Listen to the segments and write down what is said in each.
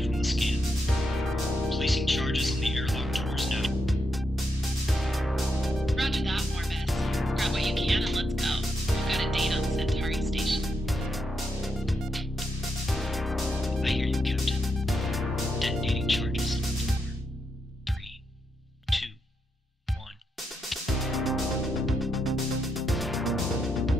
from the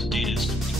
data is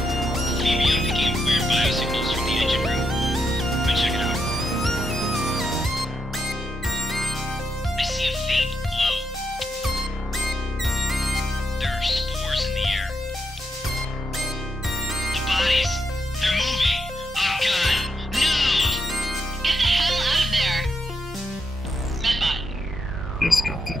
Yes, Captain.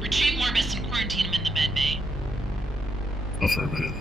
Retrieve Morbus and quarantine him in the med bay. Affirmative.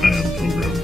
I am programmed.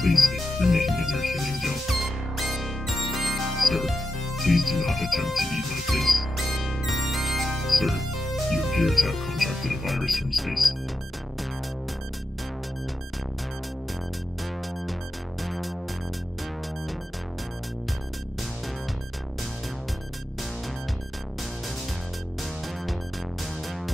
Please, the name is our human guilt. Sir, please do not attempt to eat my face, Sir, you appear to have contracted a virus from space.